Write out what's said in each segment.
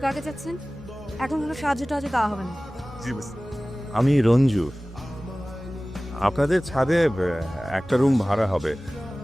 কাকে চাচ্ছেন? এখন কোনো সাহায্য টাহায্য দেওয়া হবে না। আমি রঞ্জু। আপনাদের ছাদে আহ, একটা রুম ভাড়া হবে।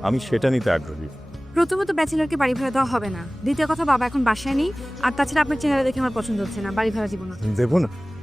আমি সেটা নিতে আগ্রহী। প্রথমত ব্যাচেলারকে বাড়ি ভাড়া দেওয়া হবে না। দ্বিতীয় কথা বাবা এখন বাসায় নেই। আর তাছাড়া আপনার চেহারা দেখে আমার পছন্দ হচ্ছে না বাড়ি ভাড়া জীবন দেখুন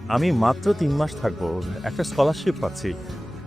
আমি মাত্র তিন মাস থাকব। একটা স্কলারশিপ পাচ্ছি।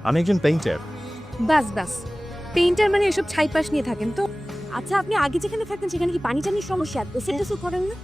আমি একজন পেইন্টার ব্যাস ব্যাস পেইন্টার মানে এসব ছাইপাশ নিয়ে থাকেন তো? আচ্ছা আপনি আগে যেখানে থাকতেন সেখানে কি পানি টানির সমস্যা? টোসেন করেন না?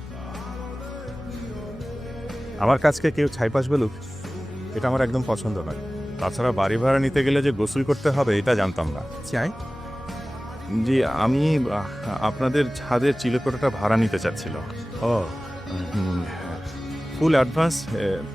আমার কাছকে কেউ ছাইপাশ বলুক এটা আমার একদম পছন্দ নয়। তাছাড়া বাড়ি ভাড়া নিতে গেলে যে গোসল করতে হবে এটা জানতাম না। চাই। জি আমি আপনাদের ছাদের চিলেকোটাটা ভাড়া নিতে চাচ্ছিল। ও। ফুল অ্যাডভান্স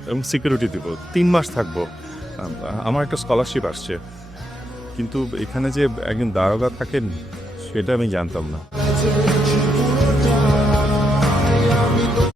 এবং সিকিউরিটি দিব। তিন মাস থাকব। আমার একটা স্কলারশিপ আসছে। কিন্তু এখানে যে একজন দারোগা থাকেন সেটা আমি জানতাম না।